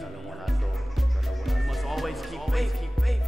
Telling when I throw, telling when I Must always keep faith, keep faith.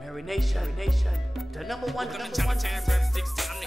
Mary Nation, Nation, the number one, Gonna number one.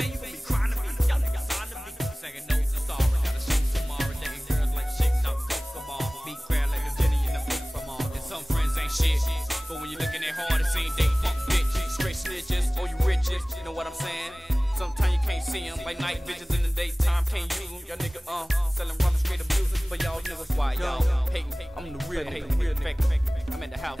When you looking at hard, it seem they fuck bitch. Straight snitches, or you riches. You know what I'm saying? Sometimes you can't see them. Like night bitches in the daytime, can't use them. Y'all nigga, uh, selling runners, straight abusers. But y'all niggas, why y'all hating? I'm the real nigga, real nigga. I'm at the house,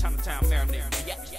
Chinatown, marinate. Yeah, yeah.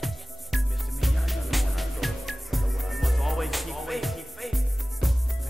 Mr. Me, y'all telling when I throw, telling when I must always keep faith, keep faith.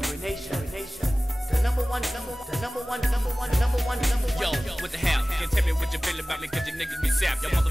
Mary Nation, Nation, the number one, number one, the number one, number one, number one, number one. Yo, what the hell? Can't tell me what you feel about me, cause you niggas be sap. Y'all.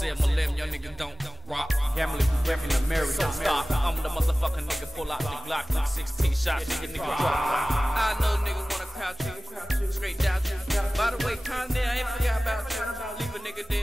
Let's I'm limb, y'all niggas don't rock. Gambling, rapping the Mary, So stop. I'm the motherfucking nigga, pull out the Glock, look 16 shots, nigga, nigga drop. I know niggas wanna crouch you, straight down you. By the way, Kanye, I ain't forgot about you. Leave a nigga dead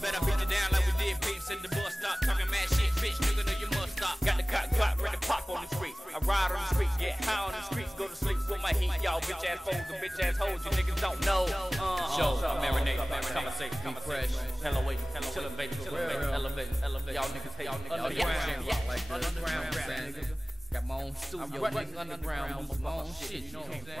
bitch ass foes and bitch ass hoes, you niggas don't know. Uh, Show, I marinate, conversate, be fresh. Hello, wait, hello, elevate, elevate, elevate, elevate. Y'all niggas hate, y'all niggas Underground, yeah, like the underground rap, nigga. Got my own studio, nigga, underground, my own shit, you know what I'm saying?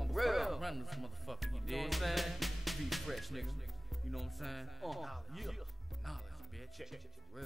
I'm real, run this motherfucker, you know what I'm saying? Be fresh, nigga, you know what I'm saying? Uh, yeah. Knowledge, bitch, real,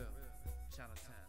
Chinatown.